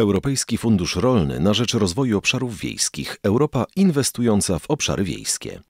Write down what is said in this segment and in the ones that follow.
Europejski Fundusz Rolny na rzecz rozwoju obszarów wiejskich. Europa inwestująca w obszary wiejskie.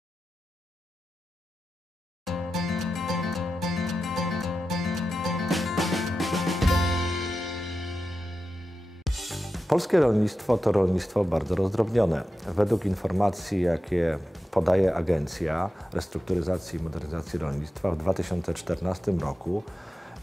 Polskie rolnictwo to rolnictwo bardzo rozdrobnione. Według informacji, jakie podaje Agencja Restrukturyzacji i Modernizacji Rolnictwa, w 2014 roku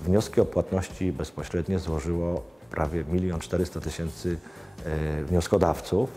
wnioski o płatności bezpośrednie złożyło prawie 1 400 tysięcy e, wnioskodawców.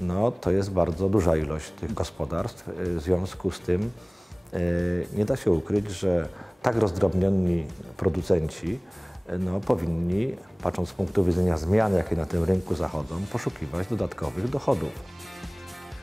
No, to jest bardzo duża ilość tych gospodarstw. E, w związku z tym e, nie da się ukryć, że tak rozdrobnieni producenci no, powinni, patrząc z punktu widzenia zmian, jakie na tym rynku zachodzą, poszukiwać dodatkowych dochodów.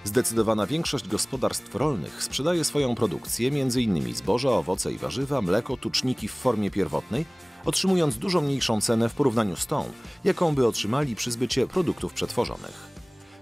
Zdecydowana większość gospodarstw rolnych sprzedaje swoją produkcję, m.in. zboża, owoce i warzywa, mleko, tuczniki w formie pierwotnej, otrzymując dużo mniejszą cenę w porównaniu z tą, jaką by otrzymali przy zbycie produktów przetworzonych.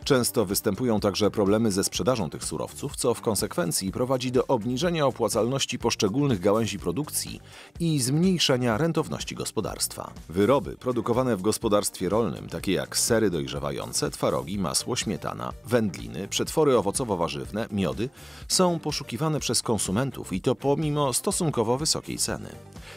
Często występują także problemy ze sprzedażą tych surowców, co w konsekwencji prowadzi do obniżenia opłacalności poszczególnych gałęzi produkcji i zmniejszenia rentowności gospodarstwa. Wyroby produkowane w gospodarstwie rolnym, takie jak sery dojrzewające, twarogi, masło, śmietana, wędliny, przetwory owocowo-warzywne, miody, są poszukiwane przez konsumentów i to pomimo stosunkowo wysokiej ceny.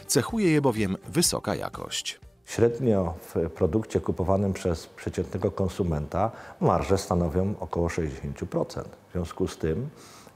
Cechuje je bowiem wysoka jakość. Średnio w produkcie kupowanym przez przeciętnego konsumenta marże stanowią około 60%. W związku z tym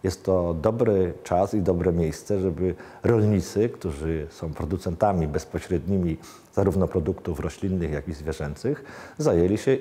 jest to dobry czas i dobre miejsce, żeby rolnicy, którzy są producentami bezpośrednimi zarówno produktów roślinnych, jak i zwierzęcych, zajęli się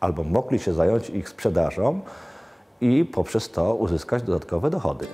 albo mogli się zająć ich sprzedażą i poprzez to uzyskać dodatkowe dochody.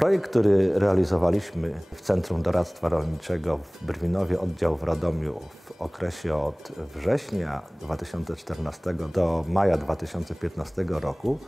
Projekt, który realizowaliśmy w Centrum Doradztwa Rolniczego w Brwinowie, oddział w Radomiu w okresie od września 2014 do maja 2015 roku,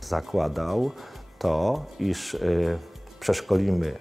zakładał to, iż y, przeszkolimy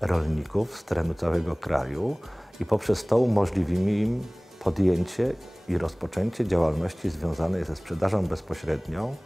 rolników z terenu całego kraju i poprzez to umożliwimy im podjęcie i rozpoczęcie działalności związanej ze sprzedażą bezpośrednią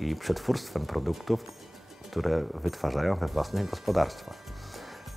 i przetwórstwem produktów, które wytwarzają we własnych gospodarstwach.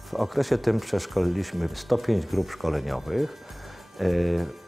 W okresie tym przeszkoliliśmy 105 grup szkoleniowych e,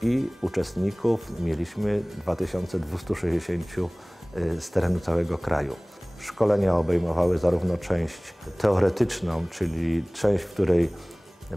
i uczestników mieliśmy 2260 e, z terenu całego kraju. Szkolenia obejmowały zarówno część teoretyczną, czyli część, w której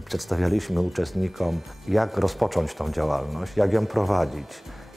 przedstawialiśmy uczestnikom, jak rozpocząć tą działalność, jak ją prowadzić,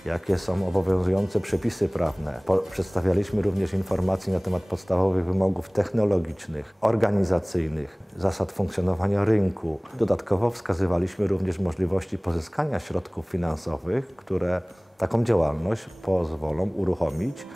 jakie są obowiązujące przepisy prawne. Po, przedstawialiśmy również informacje na temat podstawowych wymogów technologicznych, organizacyjnych, zasad funkcjonowania rynku. Dodatkowo wskazywaliśmy również możliwości pozyskania środków finansowych, które taką działalność pozwolą uruchomić.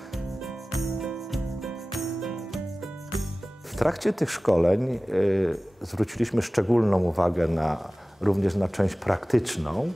W trakcie tych szkoleń y, zwróciliśmy szczególną uwagę na, również na część praktyczną,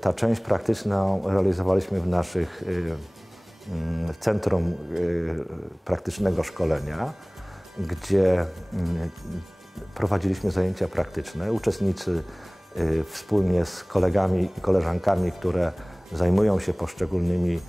ta część praktyczną realizowaliśmy w naszych e, mm, Centrum e, Praktycznego Szkolenia, gdzie mm, prowadziliśmy zajęcia praktyczne. Uczestnicy wspólnie z kolegami i koleżankami, które zajmują się poszczególnymi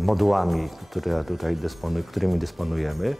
modułami, które tutaj dysponuj, którymi dysponujemy,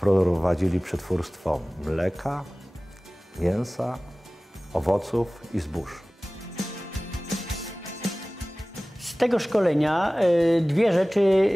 prowadzili przetwórstwo mleka, mięsa, owoców i zbóż tego szkolenia e, dwie rzeczy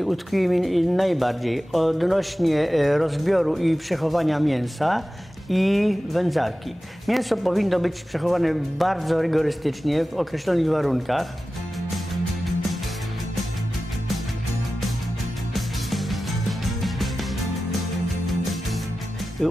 e, utkwiły mi najbardziej. Odnośnie e, rozbioru i przechowania mięsa i wędzarki. Mięso powinno być przechowane bardzo rygorystycznie w określonych warunkach.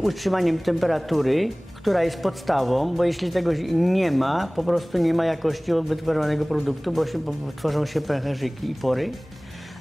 Utrzymaniem temperatury która jest podstawą, bo jeśli tego nie ma, po prostu nie ma jakości wytworzonego produktu, bo, się, bo tworzą się pęcherzyki i pory.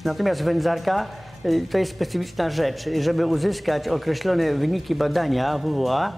Natomiast wędzarka y, to jest specyficzna rzecz. Żeby uzyskać określone wyniki badania WWA,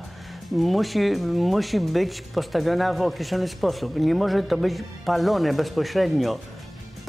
musi, musi być postawiona w określony sposób. Nie może to być palone bezpośrednio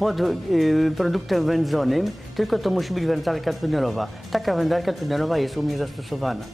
pod y, produktem wędzonym, tylko to musi być wędzarka tunelowa. Taka wędzarka tunelowa jest u mnie zastosowana.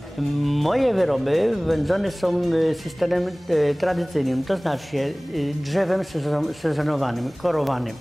Moje wyroby wędzone są y, systemem y, tradycyjnym, to znaczy drzewem sezonowanym, korowanym.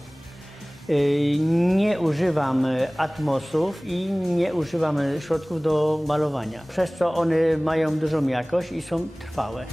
Nie używam atmosów i nie używam środków do malowania, przez co one mają dużą jakość i są trwałe.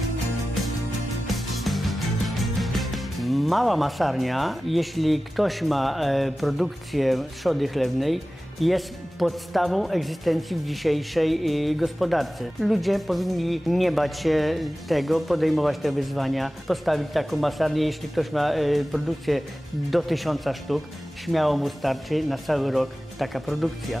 Mała masarnia, jeśli ktoś ma e, produkcję trzody chlewnej, jest podstawą egzystencji w dzisiejszej e, gospodarce. Ludzie powinni nie bać się tego, podejmować te wyzwania, postawić taką masarnię. Jeśli ktoś ma e, produkcję do tysiąca sztuk, śmiało mu starczy na cały rok taka produkcja.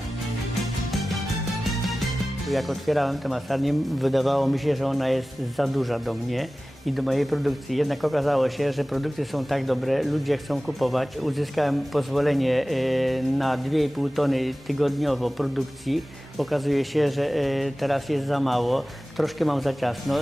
Jak otwierałem tę masarnię, wydawało mi się, że ona jest za duża do mnie i do mojej produkcji. Jednak okazało się, że produkty są tak dobre, ludzie chcą kupować. Uzyskałem pozwolenie e, na 2,5 tony tygodniowo produkcji. Okazuje się, że e, teraz jest za mało, troszkę mam za ciasno.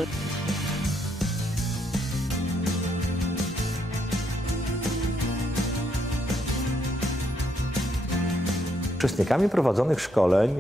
Uczestnikami prowadzonych szkoleń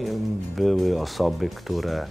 były osoby, które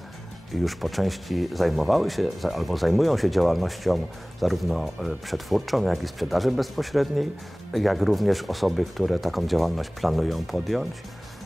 już po części zajmowały się albo zajmują się działalnością zarówno e, przetwórczą, jak i sprzedaży bezpośredniej, jak również osoby, które taką działalność planują podjąć.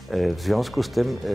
E, W związku z tym e,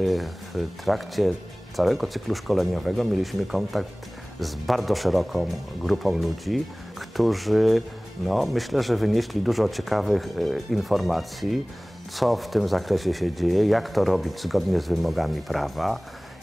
w trakcie całego cyklu szkoleniowego mieliśmy kontakt z bardzo szeroką grupą ludzi, którzy no, myślę, że wynieśli dużo ciekawych informacji, co w tym zakresie się dzieje, jak to robić zgodnie z wymogami prawa,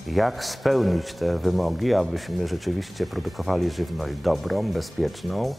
jak spełnić te wymogi, abyśmy rzeczywiście produkowali żywność dobrą, bezpieczną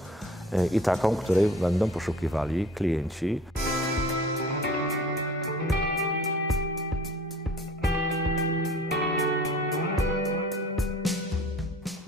e, i taką, której będą poszukiwali klienci.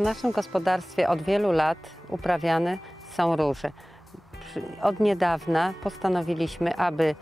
W naszym gospodarstwie od wielu lat uprawiane są róże. Od niedawna postanowiliśmy, aby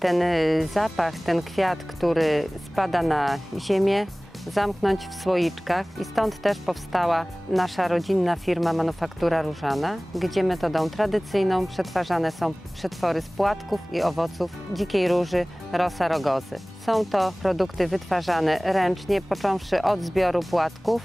ten y, zapach, ten kwiat, który spada na ziemię, zamknąć w słoiczkach i stąd też powstała nasza rodzinna firma Manufaktura Różana, gdzie metodą tradycyjną przetwarzane są przetwory z płatków i owoców dzikiej róży rosa rogozy. Są to produkty wytwarzane ręcznie, począwszy od zbioru płatków,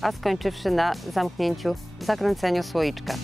a skończywszy na zamknięciu, zakręceniu słoiczka.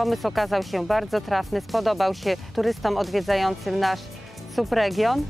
Pomysł okazał się bardzo trafny, spodobał się turystom odwiedzającym nasz subregion.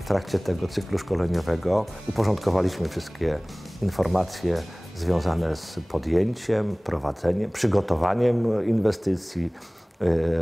W trakcie tego cyklu szkoleniowego uporządkowaliśmy wszystkie informacje związane z podjęciem, prowadzeniem, przygotowaniem inwestycji,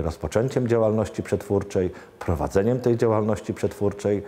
rozpoczęciem działalności przetwórczej, prowadzeniem tej działalności przetwórczej.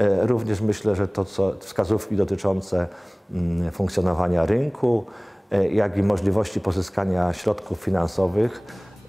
Y, Również myślę, że to, co wskazówki dotyczące mm, funkcjonowania rynku, y, jak i możliwości pozyskania środków finansowych,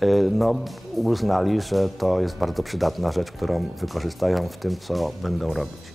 y, no, uznali, że to jest bardzo przydatna rzecz, którą wykorzystają w tym, co będą robić.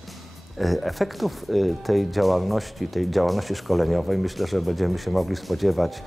Y, Efektów y, tej działalności, tej działalności szkoleniowej myślę, że będziemy się mogli spodziewać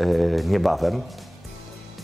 y, niebawem.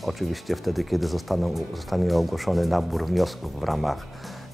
Oczywiście wtedy, kiedy zostaną, zostanie ogłoszony nabór wniosków w ramach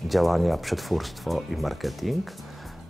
działania przetwórstwo i marketing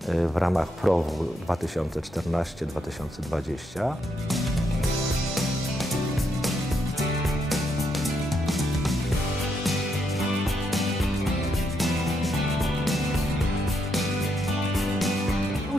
y, w ramach PROW 2014-2020.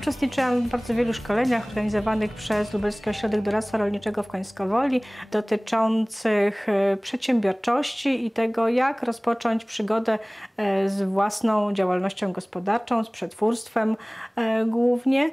Uczestniczyłam w bardzo wielu szkoleniach organizowanych przez Lubelski Ośrodek Doradztwa Rolniczego w Końskowoli dotyczących e, przedsiębiorczości i tego, jak rozpocząć przygodę e, z własną działalnością gospodarczą, z przetwórstwem e, głównie.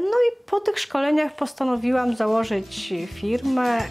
No i po tych szkoleniach postanowiłam założyć firmę.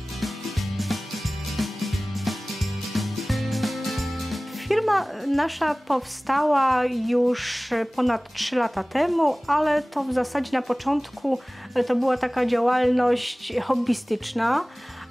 Firma nasza powstała już ponad 3 lata temu, ale to w zasadzie na początku to była taka działalność hobbystyczna.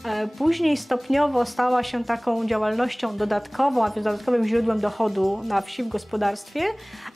E, Później stopniowo stała się taką działalnością dodatkową, a więc dodatkowym źródłem dochodu na wsi w gospodarstwie,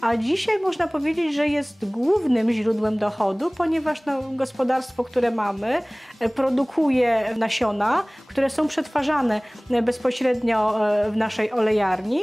a dzisiaj można powiedzieć, że jest głównym źródłem dochodu, ponieważ no, gospodarstwo, które mamy, e, produkuje nasiona, które są przetwarzane e, bezpośrednio w naszej olejarni.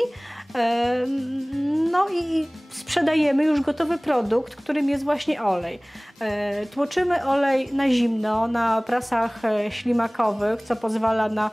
No i sprzedajemy już gotowy produkt, którym jest właśnie olej. E, Tłoczymy olej na zimno, na prasach e, ślimakowych, co pozwala na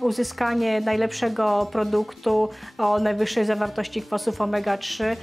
uzyskanie najlepszego produktu o najwyższej zawartości kwasów omega-3.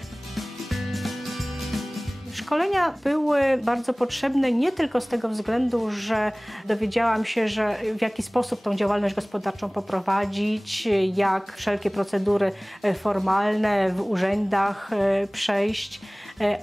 Szkolenia były bardzo potrzebne nie tylko z tego względu, że dowiedziałam się, że w jaki sposób tą działalność gospodarczą poprowadzić, jak wszelkie procedury e, formalne w urzędach e, przejść,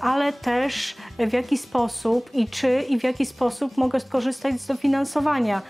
ale też w jaki sposób i czy i w jaki sposób mogę skorzystać z dofinansowania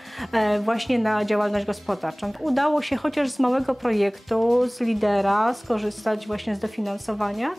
właśnie na działalność gospodarczą. Udało się chociaż z małego projektu, z lidera skorzystać właśnie z dofinansowania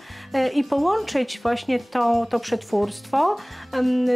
i połączyć właśnie to, to przetwórstwo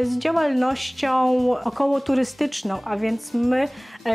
z działalnością około turystyczną, a więc my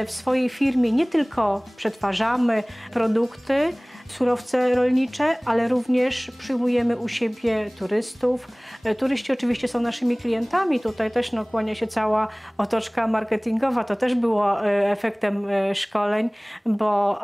w swojej firmie nie tylko przetwarzamy produkty, surowce rolnicze, ale również przyjmujemy u siebie turystów. E, turyści oczywiście są naszymi klientami, tutaj też no, kłania się cała otoczka marketingowa, to też było e, efektem e, szkoleń, bo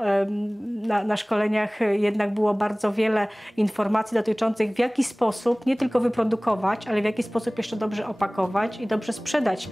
na, na szkoleniach jednak było bardzo wiele informacji dotyczących w jaki sposób nie tylko wyprodukować, ale w jaki sposób jeszcze dobrze opakować i dobrze sprzedać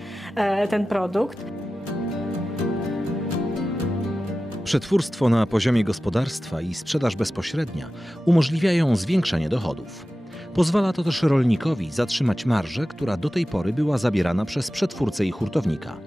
ten produkt. Przetwórstwo na poziomie gospodarstwa i sprzedaż bezpośrednia umożliwiają zwiększenie dochodów. Pozwala to też rolnikowi zatrzymać marżę, która do tej pory była zabierana przez przetwórcę i hurtownika.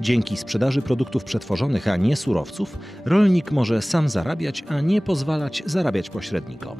Dzięki sprzedaży produktów przetworzonych, a nie surowców, rolnik może sam zarabiać, a nie pozwalać zarabiać pośrednikom.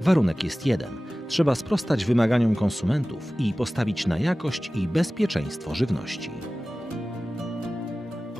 Warunek jest jeden: trzeba sprostać wymaganiom konsumentów i postawić na jakość i bezpieczeństwo żywności.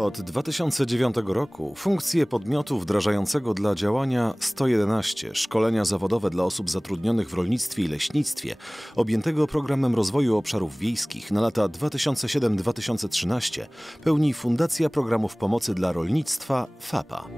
Od 2009 roku funkcję podmiotu wdrażającego dla działania 111 szkolenia zawodowe dla osób zatrudnionych w rolnictwie i leśnictwie, objętego programem rozwoju obszarów wiejskich na lata 2007-2013, pełni Fundacja Programów Pomocy dla Rolnictwa FAPA.